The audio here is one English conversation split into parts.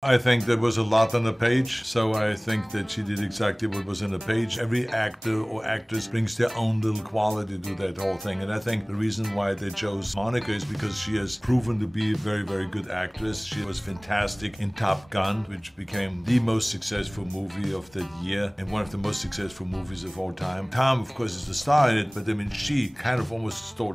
I think there was a lot on the page, so I think that she did exactly what was in the page. Every actor or actress brings their own little quality to that whole thing, and I think the reason why they chose Monica is because she has proven to be a very, very good actress. She was fantastic in Top Gun, which became the most successful movie of the year and one of the most successful movies of all time. Tom, of course, is the star in it, but I mean, she kind of almost stole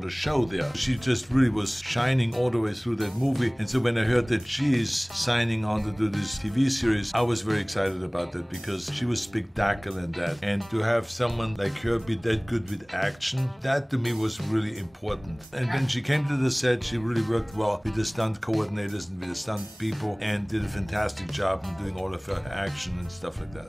the show there. She just really was shining all the way through that movie, and so when I heard that she's signing on to do this TV series, I was very excited about that because she was spectacular in that. And to have someone like her be that good with action, that to me was really important. And when she came to the set, she really worked well with the stunt coordinators and with the stunt people and did a fantastic job in doing all of her action and stuff like that.